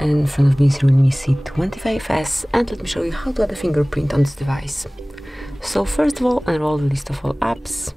In front of me is Realme C25s and let me show you how to add a fingerprint on this device. So first of all, enroll the list of all apps,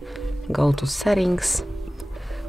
go to settings,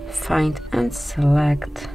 find and select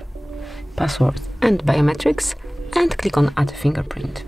password and biometrics and click on add fingerprint.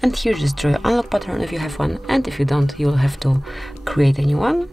And here just draw your unlock pattern if you have one and if you don't you'll have to create a new one.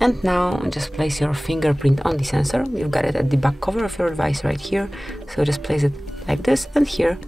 And now just place your fingerprint on the sensor. You've got it at the back cover of your device right here. So just place it like this. And here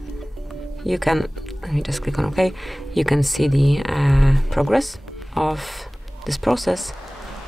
you can let me just click on OK you can see the uh, progress of this process.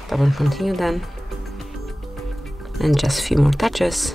Double continue then. And just a few more touches.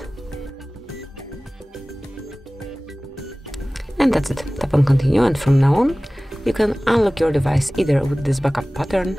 And that's it. Tap on continue. And from now on you can unlock your device either with this backup pattern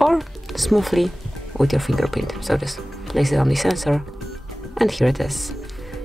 or smoothly with your fingerprint so just place it on the sensor and here it is.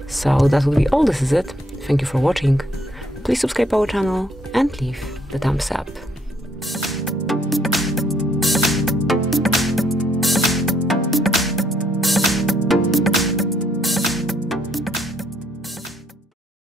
So that will be all this is it. Thank you for watching. Please subscribe our channel and leave the thumbs up.